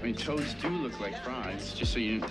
I mean, toads do look like frogs, just so you,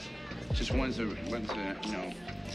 just one's a, one's a, you know,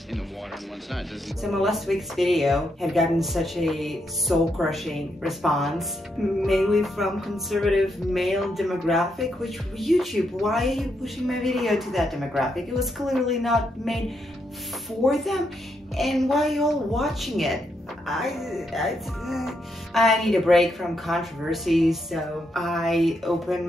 in the water and one's not. Doesn't. So my last week's video had gotten such a soul-crushing response, mainly from conservative male demographic, which YouTube, why are you pushing my video to that demographic? It was clearly not made for them. And why are you all watching it? I, I, I need a break from controversies, so I opened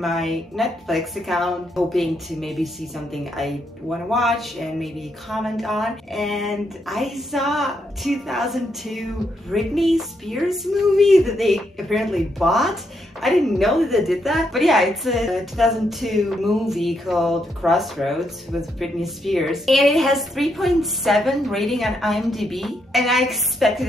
my Netflix account hoping to maybe see something I want to watch and maybe comment on. And I saw 2002 Britney Spears movie that they apparently bought. I didn't know that they did that, but yeah, it's a 2002 movie called Crossroads with Britney Spears, and it has 3.7 rating on IMDb, and I expected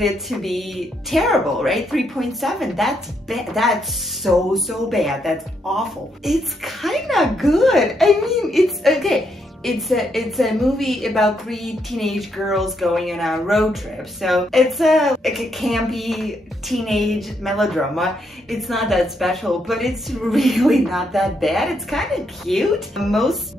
it to be terrible, right? 3.7. That's bad. That's so, so bad. That's awful. It's kind of good. I mean, it's okay. It's a it's a movie about three teenage girls going on a road trip. So it's a like a campy teenage melodrama. It's not that special, but it's really not that bad. It's kind of cute. Most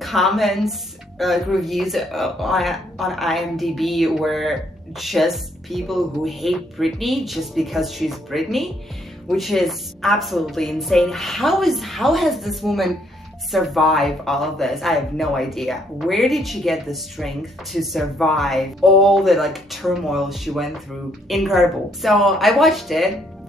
comments uh, reviews on on IMDb were just people who hate Britney just because she's Britney, which is absolutely insane. How is how has this woman survive all of this? I have no idea. Where did she get the strength to survive all the like turmoil she went through? Incredible. So I watched it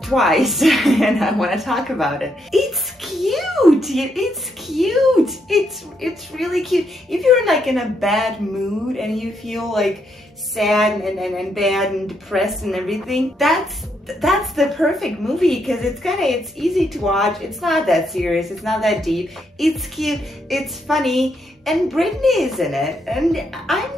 twice and I want to talk about it. It's cute. It's cute. It's it's really cute. If you're like in a bad mood and you feel like sad and, and, and bad and depressed and everything, that's that's the perfect movie because it's kind of it's easy to watch. It's not that serious. It's not that deep. It's cute. It's funny and Britney is in it. And I'm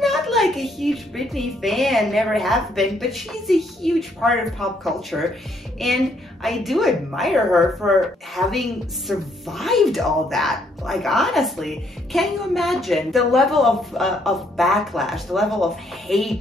not like a huge Britney fan, never have been, but she's a huge part of pop culture. And I do admire her for having survived all that. Like honestly, can you imagine the level of, uh, of backlash, the level of hate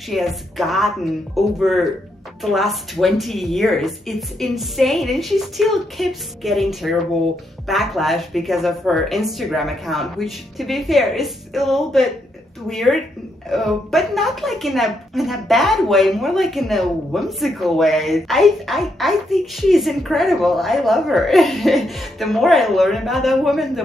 she has gotten over the last 20 years. It's insane. And she still keeps getting terrible backlash because of her Instagram account, which to be fair is a little bit weird, uh, but not like in a in a bad way, more like in a whimsical way. I I I think she's incredible. I love her. the more I learn about that woman, the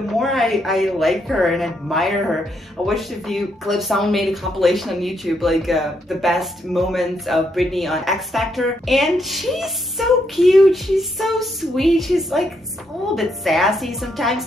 more I I like her and admire her. I watched a few clips. Someone made a compilation on YouTube, like uh, the best moments of Britney on X Factor, and she's so cute. She's so sweet. She's like a little bit sassy sometimes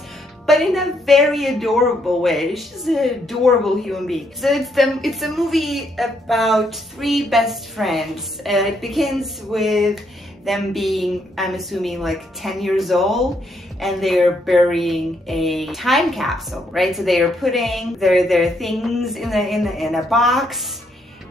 but in a very adorable way. She's an adorable human being. So it's the it's a movie about three best friends. Uh, it begins with them being, I'm assuming, like 10 years old, and they're burying a time capsule, right? So they are putting their their things in the in the, in a box,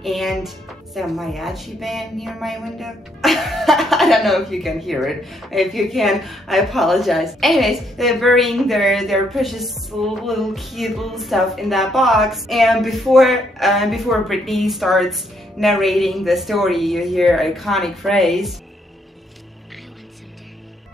and a mariachi band near my window? I don't know if you can hear it. If you can, I apologize. Anyways, they're burying their, their precious little, cute little stuff in that box. And before, uh, before Britney starts narrating the story, you hear iconic phrase,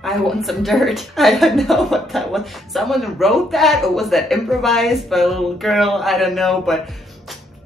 I want some dirt. I don't know what that was. Someone wrote that or was that improvised by a little girl? I don't know, but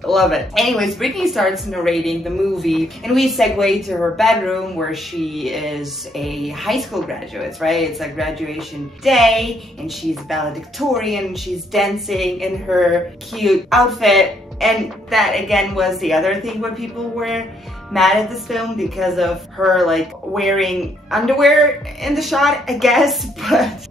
Love it. Anyways, Britney starts narrating the movie and we segue to her bedroom where she is a high school graduate, right? It's a graduation day and she's valedictorian. She's dancing in her cute outfit. And that again was the other thing where people were mad at this film because of her like wearing underwear in the shot, I guess. But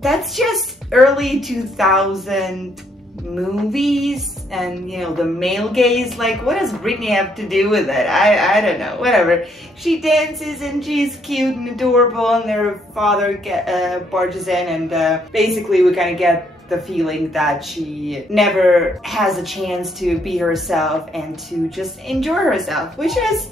that's just early 2000 movies and you know the male gaze like what does Britney have to do with it I, I don't know. Whatever. She dances and she's cute and adorable and their father get, uh, barges in and uh, basically we kind of get the feeling that she never has a chance to be herself and to just enjoy herself which is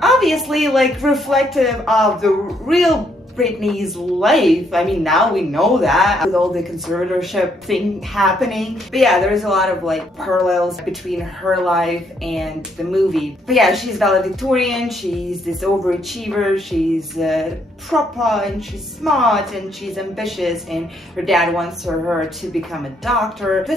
obviously like reflective of the real Britney's life. I mean, now we know that with all the conservatorship thing happening. But yeah, there's a lot of like parallels between her life and the movie. But yeah, she's valedictorian, she's this overachiever, she's uh, proper and she's smart and she's ambitious and her dad wants her, her to become a doctor. The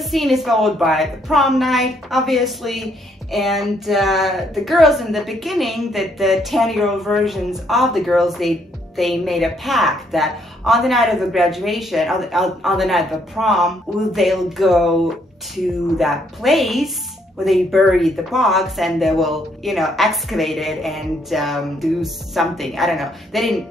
scene is followed by the prom night, obviously, and uh, the girls in the beginning, the, the 10 year old versions of the girls, they they made a pact that on the night of the graduation, on the, on the night of the prom, they'll go to that place where they buried the box and they will, you know, excavate it and um, do something. I don't know. They didn't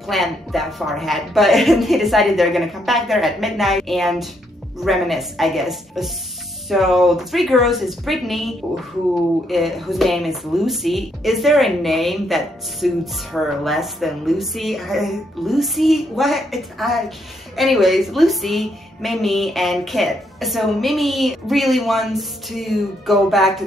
plan that far ahead, but they decided they're gonna come back there at midnight and reminisce, I guess. So the three girls is Britney, who uh, whose name is Lucy. Is there a name that suits her less than Lucy? I, Lucy? What? It's I. Anyways, Lucy, Mimi, and Kit. So Mimi really wants to go back to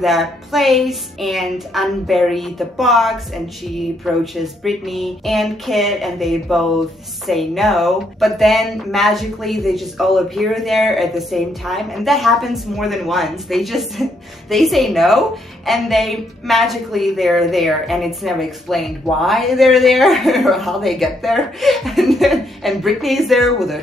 that place and unbury the box and she approaches Britney and Kit and they both say no. But then magically they just all appear there at the same time and that happens more than once. They just, they say no and they magically they're there and it's never explained why they're there or how they get there. And, and Britney's there with a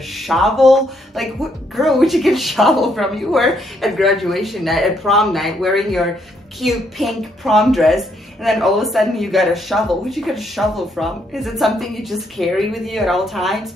shovel. Like, what, girl, where'd you get a shovel from? You were at graduation night, at prom night, wearing your cute pink prom dress and then all of a sudden you got a shovel. Where'd you get a shovel from? Is it something you just carry with you at all times?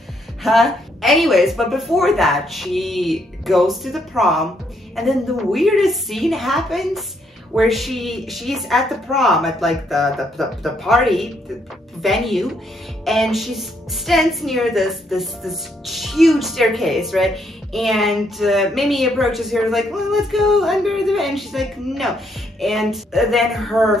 Huh? Anyways, but before that, she goes to the prom and then the weirdest scene happens where she she's at the prom at like the the, the, the party the venue and she stands near this this this huge staircase right and uh, Mimi approaches her like, well, let's go under the. And she's like, no. And then her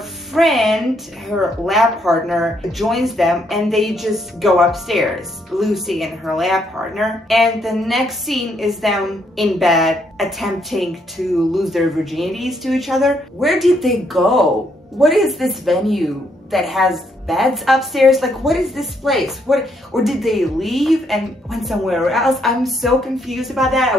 friend, her lab partner, joins them and they just go upstairs, Lucy and her lab partner. And the next scene is them in bed attempting to lose their virginities to each other. Where did they go? What is this venue that has beds upstairs? Like, what is this place? What, or did they leave and went somewhere else? I'm so confused about that. I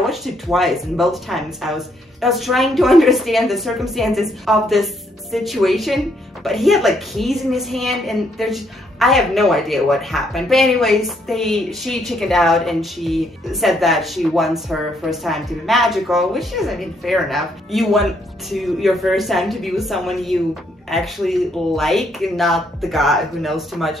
watched it twice and both times I was, I was trying to understand the circumstances of this situation, but he had like keys in his hand and there's, I have no idea what happened. But anyways, they, she chickened out and she said that she wants her first time to be magical, which is, I mean, fair enough. You want to, your first time to be with someone you actually like, not the guy who knows too much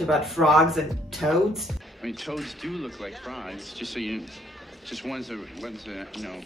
about frogs and toads. I mean, toads do look like frogs, just so you, just one's a, one's a, you know,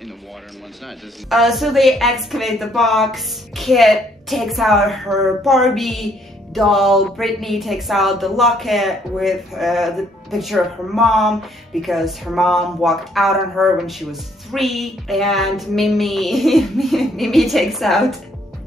in the water and one's not. Doesn't. Uh, so they excavate the box. Kit takes out her Barbie doll. Britney takes out the locket with uh, the picture of her mom because her mom walked out on her when she was three. And Mimi, Mimi takes out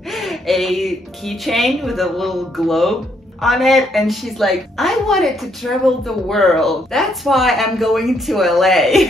a keychain with a little globe on it and she's like, I wanted to travel the world. That's why I'm going to LA.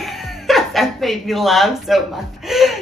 that made me laugh so much.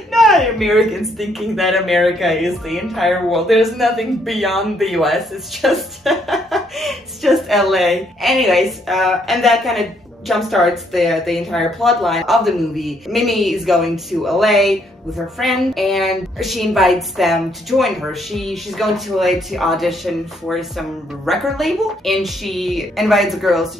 Not Americans thinking that America is the entire world. There's nothing beyond the US. It's just, it's just LA. Anyways, uh, and that kind of jumpstarts the, the entire plotline of the movie. Mimi is going to LA with her friend and she invites them to join her. She She's going to LA to audition for some record label and she invites the girls to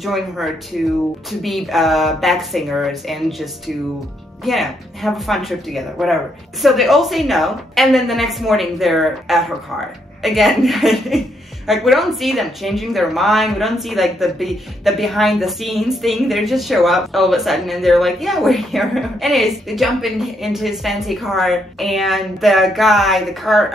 join her to, to be uh, back singers and just to yeah, have a fun trip together, whatever. So they all say no, and then the next morning they're at her car. Again, Like we don't see them changing their mind. We don't see like the be the behind the scenes thing. They just show up all of a sudden and they're like, yeah, we're here. Anyways, they jump in into his fancy car and the guy, the car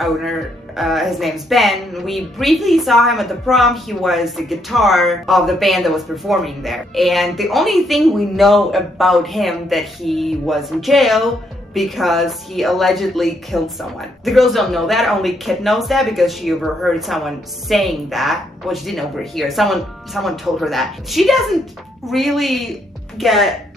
owner, uh, his name's Ben. We briefly saw him at the prom. He was the guitar of the band that was performing there. And the only thing we know about him that he was in jail because he allegedly killed someone. The girls don't know that, only Kit knows that because she overheard someone saying that. Well, she didn't overhear, someone, someone told her that. She doesn't really get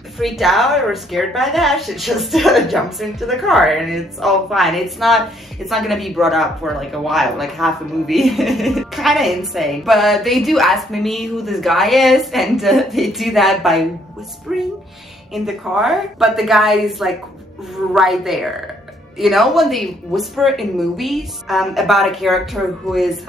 freaked out or scared by that, she just uh, jumps into the car and it's all fine. It's not it's not gonna be brought up for like a while, like half a movie. kind of insane. But they do ask Mimi who this guy is and uh, they do that by whispering in the car. But the guy is like right there. You know, when they whisper in movies um, about a character who is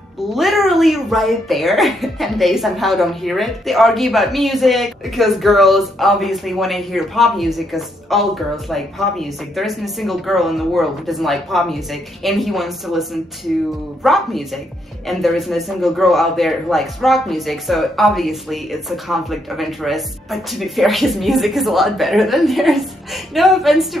literally right there and they somehow don't hear it. They argue about music because girls obviously want to hear pop music because all girls like pop music. There isn't a single girl in the world who doesn't like pop music and he wants to listen to rock music and there isn't a single girl out there who likes rock music so obviously it's a conflict of interest but to be fair his music is a lot better than theirs. No offense to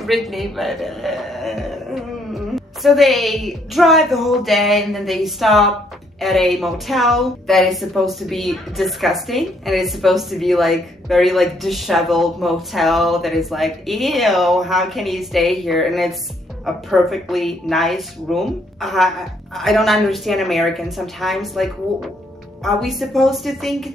Britney but uh... so they drive the whole day and then they stop at a motel that is supposed to be disgusting and it's supposed to be like very like disheveled motel that is like ew how can you stay here? And it's a perfectly nice room. Uh, I don't understand Americans sometimes like are we supposed to think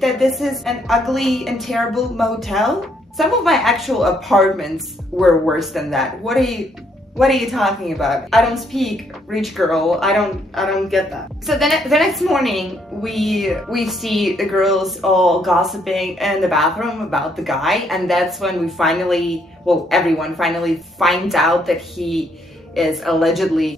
that this is an ugly and terrible motel? Some of my actual apartments were worse than that. What are you what are you talking about? I don't speak rich girl. I don't I don't get that. So then the next morning we we see the girls all gossiping in the bathroom about the guy and that's when we finally well everyone finally finds out that he is allegedly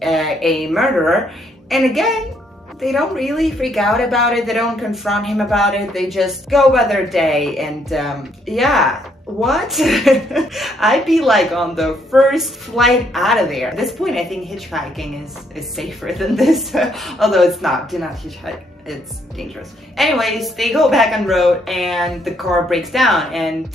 a, a murderer. And again, they don't really freak out about it. They don't confront him about it. They just go about their day. And um, yeah, what? I'd be like on the first flight out of there. At this point, I think hitchhiking is, is safer than this, although it's not. Do not hitchhike. It's dangerous. Anyways, they go back on road and the car breaks down. And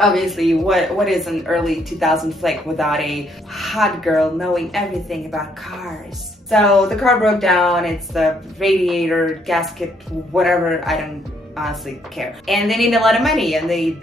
obviously, what, what is an early 2000 flick without a hot girl knowing everything about cars? So the car broke down, it's the radiator, gasket, whatever, I don't honestly care. And they need a lot of money and they,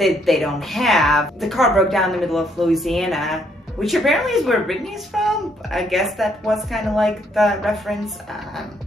they, they don't have. The car broke down in the middle of Louisiana, which apparently is where Britney is from. I guess that was kind of like the reference. Um,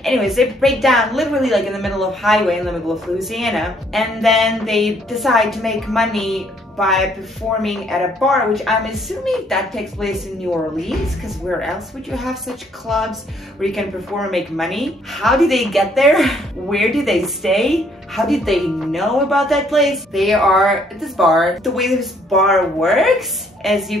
anyways, they break down literally like in the middle of highway in the middle of Louisiana. And then they decide to make money by performing at a bar, which I'm assuming that takes place in New Orleans, because where else would you have such clubs where you can perform and make money? How do they get there? Where do they stay? How did they know about that place? They are at this bar. The way this bar works is you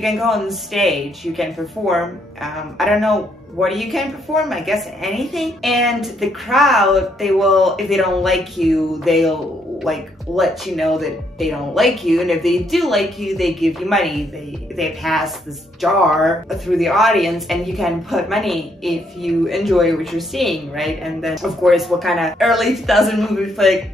can go on stage, you can perform. Um, I don't know what you can perform, I guess anything. And the crowd, they will, if they don't like you, they'll like let you know that they don't like you and if they do like you they give you money. They they pass this jar through the audience and you can put money if you enjoy what you're seeing right? And then of course what kind of early 2000 movie flick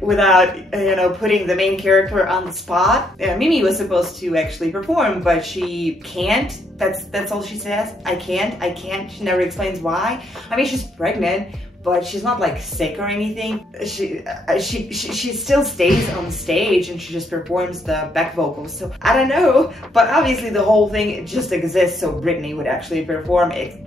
without you know putting the main character on the spot. Uh, Mimi was supposed to actually perform but she can't. That's that's all she says. I can't I can't. She never explains why. I mean she's pregnant but she's not like sick or anything. She, uh, she, she, she still stays on stage and she just performs the back vocals. So I don't know, but obviously the whole thing just exists so Britney would actually perform it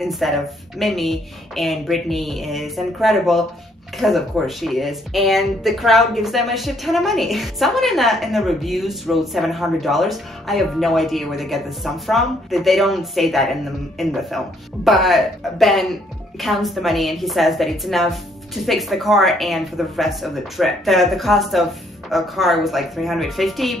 instead of Mimi and Britney is incredible because of course she is and the crowd gives them a shit ton of money someone in the in the reviews wrote $700 i have no idea where they get this sum from that they don't say that in the in the film but ben counts the money and he says that it's enough to fix the car and for the rest of the trip. The, the cost of a car was like 350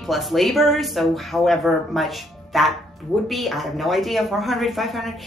plus labor, so however much that would be, I have no idea, 400, 500,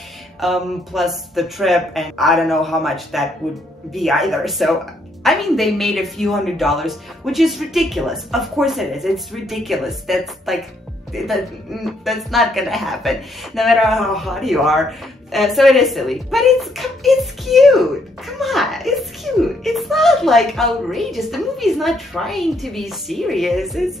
um, plus the trip, and I don't know how much that would be either. So, I mean, they made a few hundred dollars, which is ridiculous. Of course it is, it's ridiculous. That's like, that, that's not gonna happen, no matter how hot you are. Uh, so it is silly, but it's it's cute. Come on, it's cute. It's not like outrageous. The movie is not trying to be serious. It's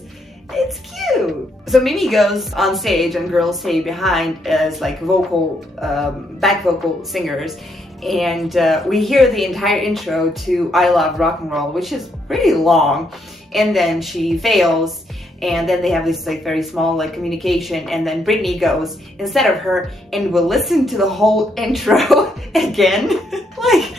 it's cute. So Mimi goes on stage and girls stay behind as like vocal, um, back vocal singers. And uh, we hear the entire intro to I Love Rock and Roll, which is pretty long. And then she fails and then they have this like very small like communication and then Britney goes instead of her and will listen to the whole intro again. Like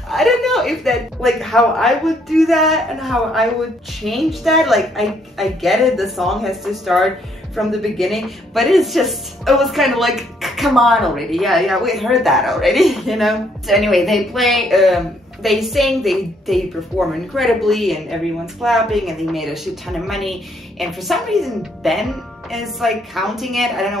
I don't know if that like how I would do that and how I would change that. Like I I get it the song has to start from the beginning but it's just it was kind of like come on already. Yeah yeah we heard that already you know? So anyway they play um they sing, they they perform incredibly, and everyone's clapping, and they made a shit ton of money. And for some reason, Ben is like counting it. I don't know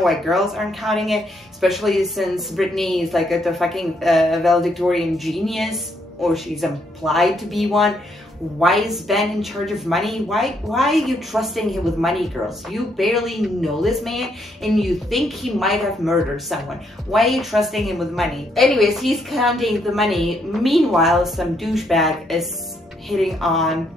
why girls aren't counting it, especially since Britney is like a, fucking uh, valedictorian genius, or she's implied to be one. Why is Ben in charge of money? Why why are you trusting him with money, girls? You barely know this man and you think he might have murdered someone. Why are you trusting him with money? Anyways, he's counting the money. Meanwhile, some douchebag is hitting on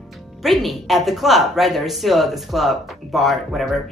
Britney at the club, right? They're still at this club, bar, whatever.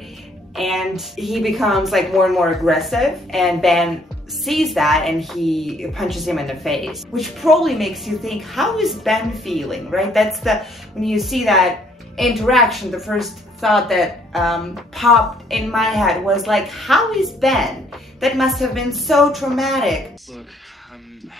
And he becomes like more and more aggressive and Ben sees that and he punches him in the face, which probably makes you think, how is Ben feeling, right? That's the, when you see that interaction, the first thought that um, popped in my head was like, how is Ben? That must have been so traumatic. Look, I'm,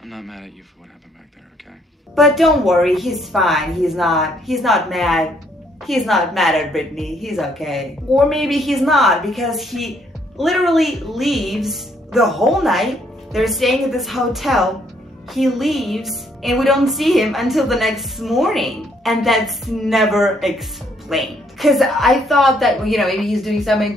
I'm not mad at you for what happened back there, okay? But don't worry, he's fine. He's not, he's not mad. He's not mad at Britney. He's okay. Or maybe he's not because he literally leaves the whole night. They're staying at this hotel. He leaves and we don't see him until the next morning. And that's never explained. Because I thought that, you know, maybe he's doing something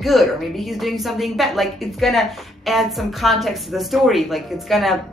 good or maybe he's doing something bad. Like, it's gonna add some context to the story. Like, it's gonna,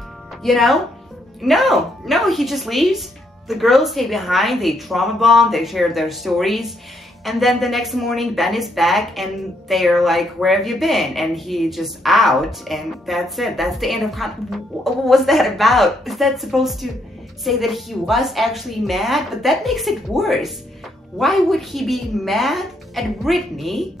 you know? No, no, he just leaves. The girls stay behind. They trauma bond. They share their stories. And then the next morning, Ben is back and they're like, where have you been? And he just out and that's it. That's the end of con- What was that about? Is that supposed to say that he was actually mad? But that makes it worse. Why would he be mad at Britney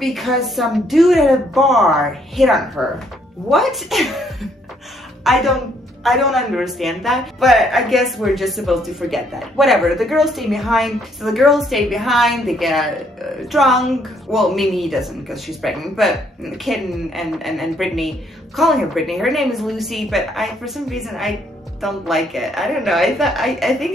because some dude at a bar hit on her? What? I don't I don't understand that, but I guess we're just supposed to forget that. Whatever, the girls stay behind. So the girls stay behind, they get uh, drunk. Well, Mimi doesn't because she's pregnant, but Kit and, and, and, and Britney, calling her Britney, her name is Lucy, but I, for some reason, I don't like it. I don't know. I thought I, I think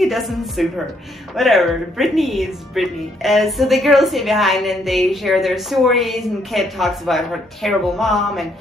it doesn't suit her. Whatever. Britney is Britney. Uh, so the girls stay behind and they share their stories. And Kit talks about her terrible mom, and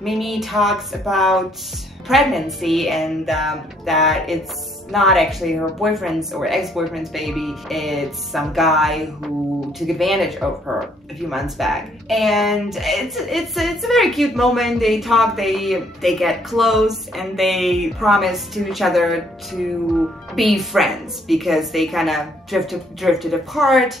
Mimi talks about pregnancy and um, that it's not actually her boyfriend's or ex-boyfriend's baby. It's some guy who took advantage of her a few months back. And it's it's it's a very cute moment. They talk, they they get close, and they promise to each other to be friends because they kind of drifted drifted apart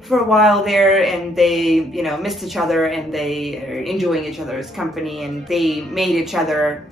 for a while there and they you know missed each other and they are enjoying each other's company and they made each other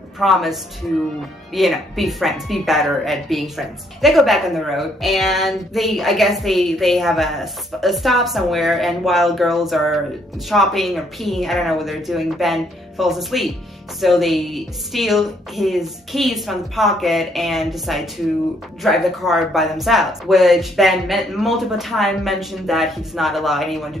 promise to, you know, be friends, be better at being friends. They go back on the road and they, I guess they, they have a, a stop somewhere and while girls are shopping or peeing, I don't know what they're doing, Ben falls asleep. So they steal his keys from the pocket and decide to drive the car by themselves, which Ben multiple times mentioned that he does not allow anyone to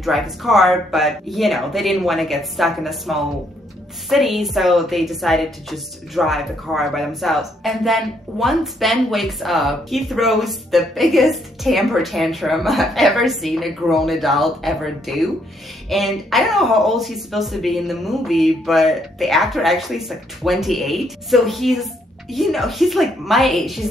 drive his car, but you know, they didn't want to get stuck in a small city, so they decided to just drive the car by themselves. And then once Ben wakes up, he throws the biggest temper tantrum I've ever seen a grown adult ever do. And I don't know how old he's supposed to be in the movie, but the actor actually is like 28. So he's, you know, he's like my age. He's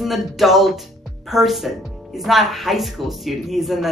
an adult person. He's not a high school student. He's an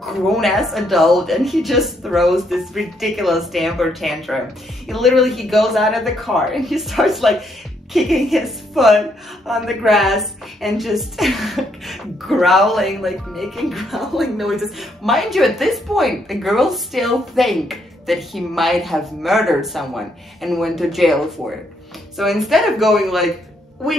grown-ass adult and he just throws this ridiculous temper tantrum. He literally, he goes out of the car and he starts like kicking his foot on the grass and just growling, like making growling noises. Mind you, at this point, the girls still think that he might have murdered someone and went to jail for it. So instead of going like, we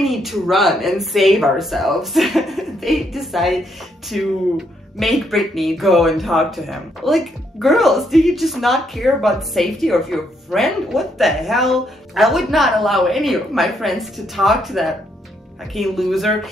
need to run and save ourselves, they decide to make Britney go and talk to him. Like, girls, do you just not care about the safety of your friend? What the hell? I would not allow any of my friends to talk to that fucking loser.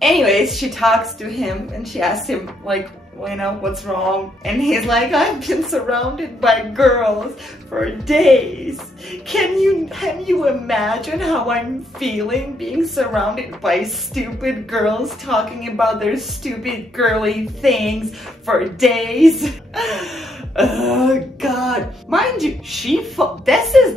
Anyways, she talks to him and she asks him, like, you know, what's wrong? And he's like, I've been surrounded by girls for days. Can you, can you imagine how I'm feeling being surrounded by stupid girls talking about their stupid girly things for days? Oh God! Mind you, she this is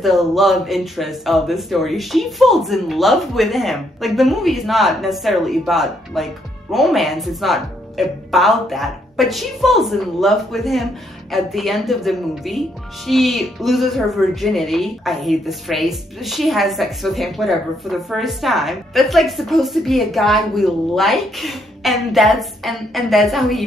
the love interest of the story. She falls in love with him. Like the movie is not necessarily about like romance. It's not about that. But she falls in love with him at the end of the movie. She loses her virginity. I hate this phrase. She has sex with him, whatever, for the first time. That's like supposed to be a guy we like. And that's and and that's how he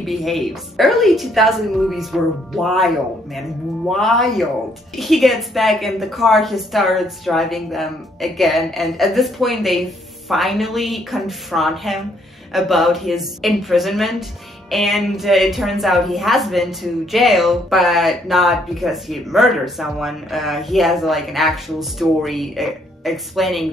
behaves. Early 2000 movies were wild, man, wild. He gets back in the car, he starts driving them again, and at this point they finally confront him about his imprisonment. And uh, it turns out he has been to jail but not because he murdered someone. Uh, he has like an actual story uh, explaining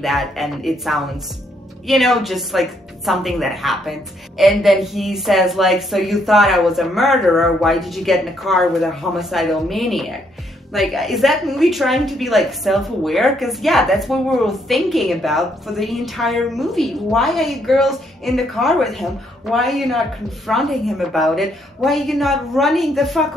that and it sounds you know just like something that happened. And then he says like so you thought i was a murderer? Why did you get in a car with a homicidal maniac like, is that movie trying to be like self-aware? Because yeah, that's what we were thinking about for the entire movie. Why are you girls in the car with him? Why are you not confronting him about it? Why are you not running the fuck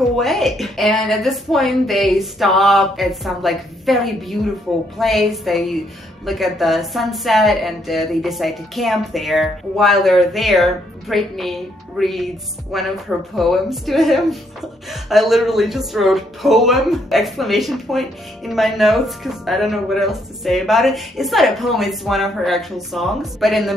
away? And at this point, they stop at some like very beautiful place. They look at the sunset and uh, they decide to camp there. While they're there, Britney reads one of her poems to him. I literally just wrote poem exclamation point in my notes because I don't know what else to say about it. It's not a poem, it's one of her actual songs. But in the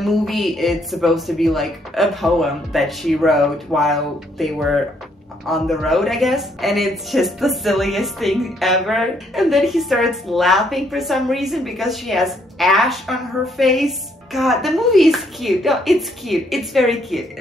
movie, it's supposed to be like a poem that she wrote while they were on the road, I guess. And it's just the silliest thing ever. And then he starts laughing for some reason because she has ash on her face. God, the movie is cute. No, it's cute. It's very cute.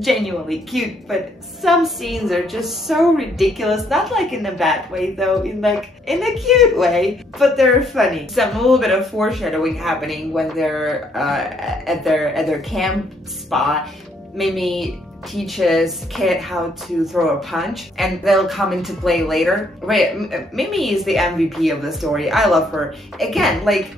Genuinely cute. But some scenes are just so ridiculous. Not like in a bad way though, in like in a cute way. But they're funny. Some little bit of foreshadowing happening when they're uh, at their at their camp spot. Mimi teaches Kit how to throw a punch and they'll come into play later. Right, Mimi is the MVP of the story. I love her. Again, like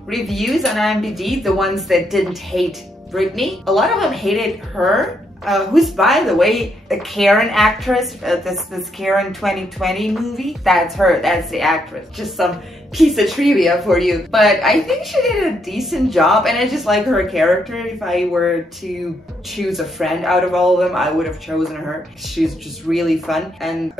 reviews on IMDb, the ones that didn't hate Britney, a lot of them hated her uh, who's by the way the Karen actress, uh, this this Karen 2020 movie. That's her, that's the actress. Just some piece of trivia for you. But I think she did a decent job and I just like her character. If I were to choose a friend out of all of them, I would have chosen her. She's just really fun and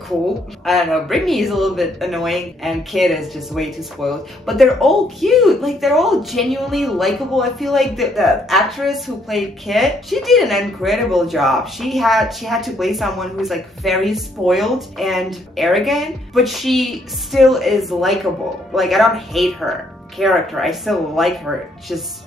cool. I don't know, Britney is a little bit annoying and Kit is just way too spoiled. But they're all cute. Like they're all genuinely likable. I feel like the, the actress who played Kit, she did an incredible job. She had she had to play someone who's like very spoiled and arrogant, but she still is likable. Like I don't hate her character. I still like her just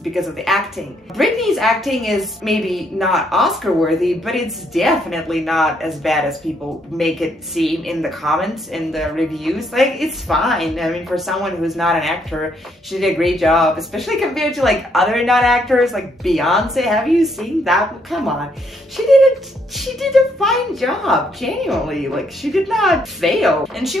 because of the acting. Britney's acting is maybe not Oscar worthy, but it's definitely not as bad as people make it seem in the comments, in the reviews. Like, it's fine. I mean, for someone who's not an actor, she did a great job, especially compared to like other non-actors like Beyonce. Have you seen that? Come on. She did it. She did a fine job, genuinely. Like, she did not fail. And she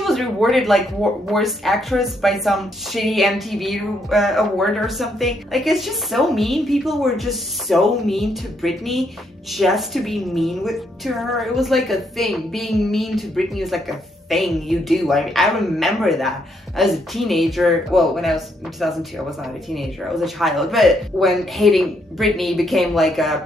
was rewarded like worst actress by some shitty MTV uh, award or something. Like, it's just so mean. People were just so mean to Britney just to be mean with to her. It was like a thing. Being mean to Britney was like a thing you do. I, I remember that as a teenager. Well, when I was in 2002, I was not a teenager. I was a child. But when hating Britney became like a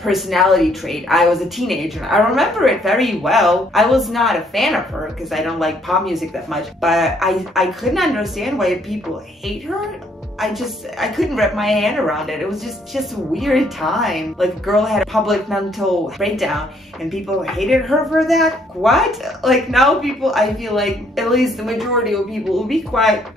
personality trait, I was a teenager. I remember it very well. I was not a fan of her because I don't like pop music that much. But I, I couldn't understand why people hate her I just, I couldn't wrap my hand around it. It was just, just a weird time. Like a girl had a public mental breakdown and people hated her for that. What? Like now people, I feel like at least the majority of people will be quite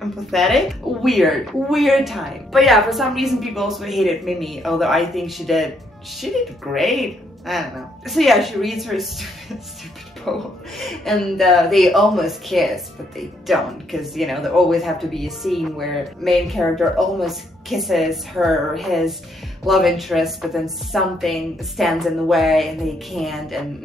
empathetic. Weird, weird time. But yeah, for some reason people also hated Mimi, although I think she did, she did great. I don't know. So yeah, she reads her stupid, stupid poem. And uh, they almost kiss, but they don't, because, you know, there always have to be a scene where main character almost kisses her or his love interest, but then something stands in the way and they can't, and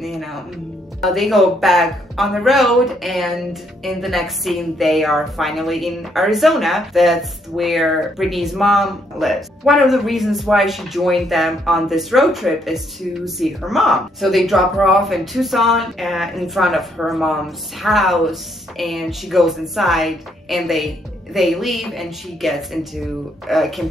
you know, uh, they go back on the road, and in the next scene, they are finally in Arizona. That's where Britney's mom lives. One of the reasons why she joined them on this road trip is to see her mom. So they drop her off in Tucson uh, in front of her mom's house, and she goes inside, and they they leave and she gets into uh, Kim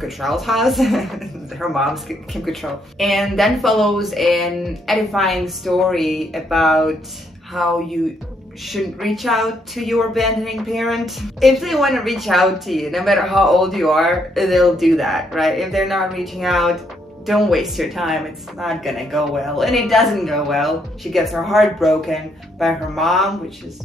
Cattrall's house, her mom's Kim Cattrall, and then follows an edifying story about how you shouldn't reach out to your abandoning parent. If they want to reach out to you, no matter how old you are, they'll do that, right? If they're not reaching out, don't waste your time. It's not gonna go well. And it doesn't go well. She gets her heart broken by her mom, which is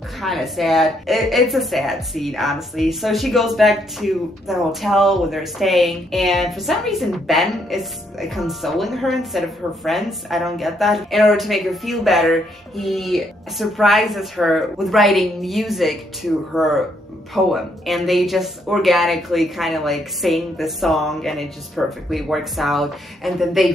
kind of sad. It, it's a sad scene, honestly. So she goes back to the hotel where they're staying. And for some reason, Ben is consoling her instead of her friends. I don't get that. In order to make her feel better, he surprises her with writing music to her poem and they just organically kind of like sing the song and it just perfectly works out and then they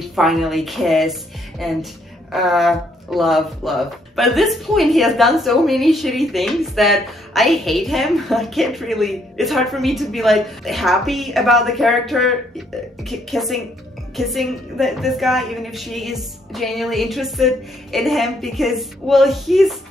finally kiss and uh love love. But at this point he has done so many shitty things that i hate him. I can't really it's hard for me to be like happy about the character uh, kissing kissing the, this guy even if she is genuinely interested in him because well he's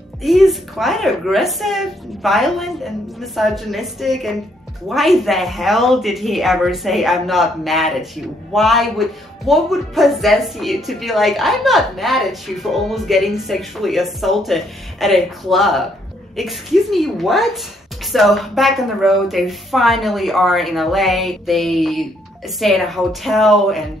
he's quite aggressive, violent, and misogynistic. And why the hell did he ever say, I'm not mad at you? Why would, what would possess you to be like, I'm not mad at you for almost getting sexually assaulted at a club? Excuse me, what? So back on the road, they finally are in LA. They stay in a hotel and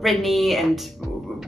Britney and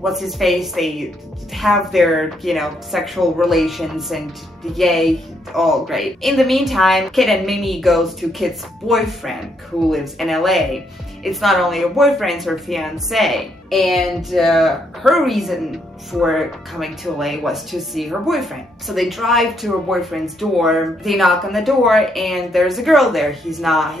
what's his face, they have their, you know, sexual relations and yay, all great. In the meantime, Kit and Mimi goes to Kit's boyfriend who lives in LA. It's not only her boyfriend, it's her fiance. And uh, her reason for coming to LA was to see her boyfriend. So they drive to her boyfriend's door, they knock on the door, and there's a girl there. He's not,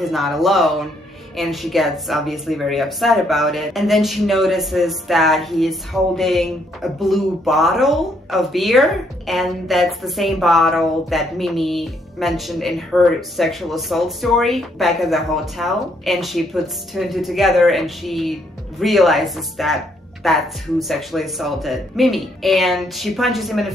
he's not alone and she gets obviously very upset about it. And then she notices that he is holding a blue bottle of beer and that's the same bottle that Mimi mentioned in her sexual assault story back at the hotel. And she puts two and two together and she realizes that that's who sexually assaulted Mimi. And she punches him in the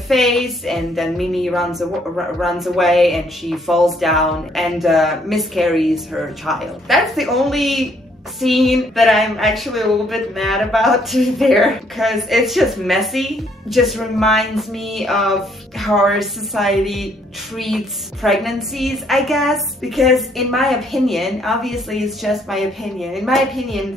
face and then Mimi runs, runs away and she falls down and uh, miscarries her child. That's the only scene that I'm actually a little bit mad about there because it's just messy. Just reminds me of our society treats pregnancies, I guess. Because in my opinion, obviously it's just my opinion, in my opinion,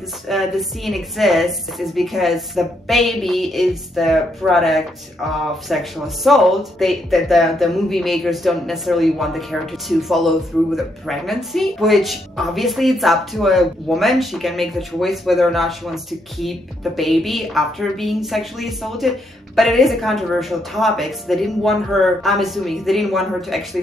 this, uh, the scene exists is because the baby is the product of sexual assault. They, the, the, the movie makers don't necessarily want the character to follow through with a pregnancy, which obviously it's up to a woman. She can make the choice whether or not she wants to keep the baby after being sexually assaulted but it is a controversial topic, so they didn't want her, I'm assuming, they didn't want her to actually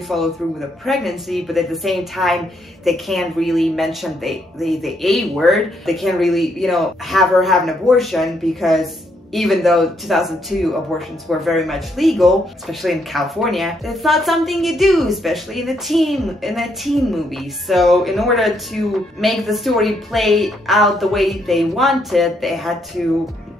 follow through with a pregnancy, but at the same time, they can't really mention the, the, the A word. They can't really, you know, have her have an abortion because even though 2002 abortions were very much legal, especially in California, it's not something you do, especially in a teen in a teen movie. So in order to make the story play out the way they wanted, they had to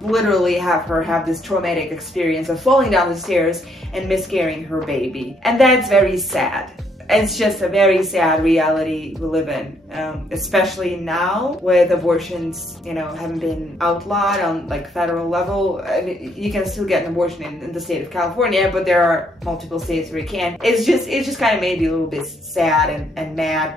literally have her have this traumatic experience of falling down the stairs and miscarrying her baby. And that's very sad it's just a very sad reality we live in, um, especially now with abortions, you know, haven't been outlawed on like federal level. I mean, you can still get an abortion in, in, the state of California, but there are multiple states where you can. It's just, it just kind of made me a little bit sad and, and mad,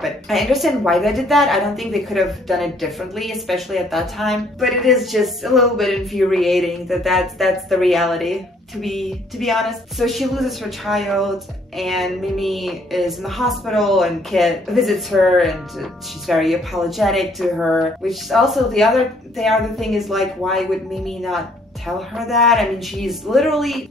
but I understand why they did that. I don't think they could have done it differently, especially at that time, but it is just a little bit infuriating that that's, that's the reality to be to be honest. So she loses her child and Mimi is in the hospital and Kit visits her and she's very apologetic to her, which also the other the other thing is like why would Mimi not tell her that. I mean, she's literally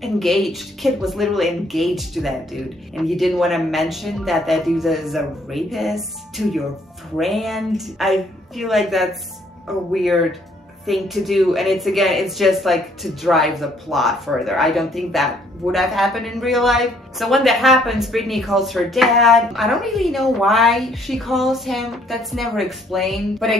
engaged. Kit was literally engaged to that dude. And you didn't want to mention that that dude is a rapist to your friend. I feel like that's a weird thing to do and it's again it's just like to drive the plot further. I don't think that would have happened in real life so when that happens britney calls her dad i don't really know why she calls him that's never explained but i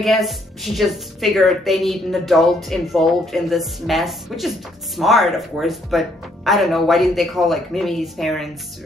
guess she just figured they need an adult involved in this mess which is smart of course but I don't know, why didn't they call like Mimi's parents?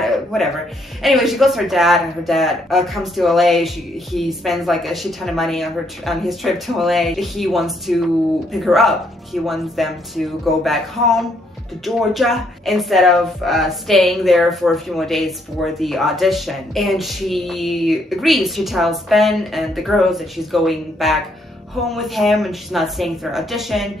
Whatever. Anyway, she to her dad and her dad uh, comes to LA. She, he spends like a shit ton of money on her on his trip to LA. He wants to pick her up. He wants them to go back home to Georgia instead of uh, staying there for a few more days for the audition. And she agrees. She tells Ben and the girls that she's going back home with him and she's not staying through audition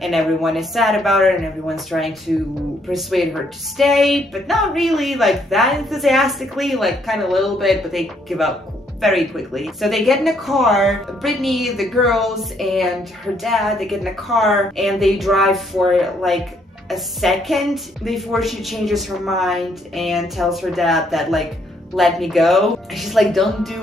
and everyone is sad about it and everyone's trying to persuade her to stay but not really like that enthusiastically like kind of a little bit but they give up very quickly. So they get in a car, Britney, the girls, and her dad, they get in a car and they drive for like a second before she changes her mind and tells her dad that like let me go. She's like, don't do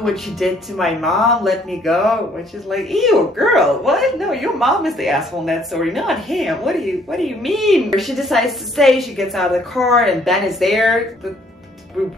what you did to my mom, let me go. Which is like, ew, girl, what? No, your mom is the asshole in that story, not him. What do you, what do you mean? She decides to stay, she gets out of the car and Ben is there. The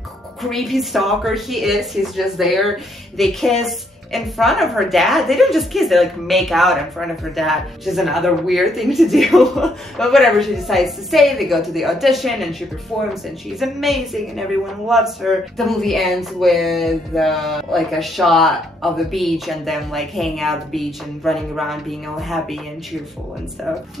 creepy stalker he is, he's just there. They kiss in front of her dad. They don't just kiss, they like make out in front of her dad, which is another weird thing to do. but whatever, she decides to say, they go to the audition and she performs and she's amazing and everyone loves her. The movie ends with uh, like a shot of the beach and them like hanging out at the beach and running around being all happy and cheerful and stuff. The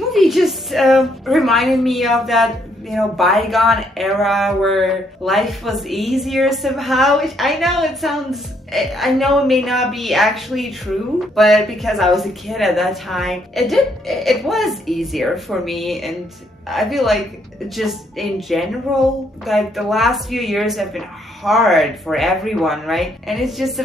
movie just uh, reminded me of that you know, bygone era where life was easier somehow. I know it sounds, I know it may not be actually true, but because I was a kid at that time, it did, it was easier for me. And I feel like just in general, like the last few years have been hard for everyone, right? And it's just a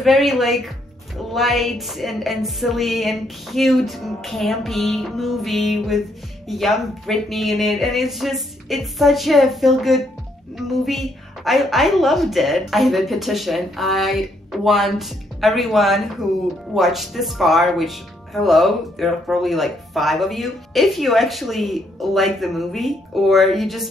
very like light and, and silly and cute and campy movie with young Britney in it and it's just it's such a feel-good movie I, I loved it I have a petition I want everyone who watched this far which hello there are probably like five of you. If you actually like the movie or you just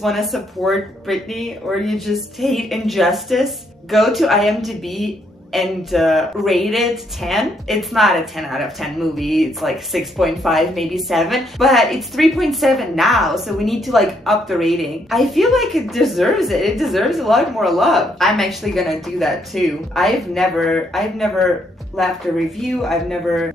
want to support Britney or you just hate injustice go to IMDb and uh, rated 10. It's not a 10 out of 10 movie. It's like 6.5, maybe 7. But it's 3.7 now, so we need to like up the rating. I feel like it deserves it. It deserves a lot more love. I'm actually gonna do that too. I've never, I've never left a review. I've never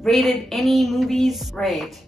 rated any movies. Right.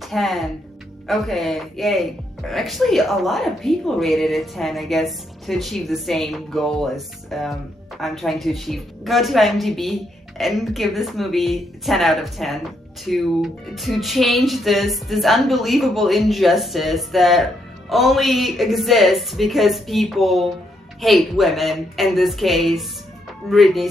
10. Okay, yay. Actually, a lot of people rated it 10, I guess, to achieve the same goal as um, I'm trying to achieve. Go to IMDb and give this movie 10 out of 10 to to change this this unbelievable injustice that only exists because people hate women in this case Britney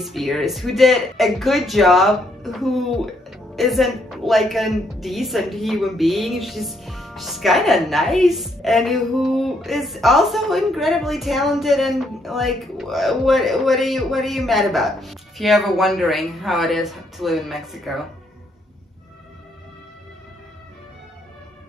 Spears who did a good job who isn't like a decent human being she's she's kind of nice and who is also incredibly talented and like what what are you what are you mad about if you're ever wondering how it is to live in Mexico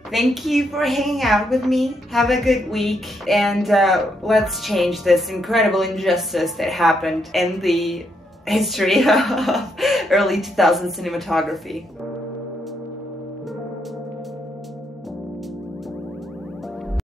Thank you for hanging out with me. Have a good week and uh, let's change this incredible injustice that happened in the history of early 2000 cinematography.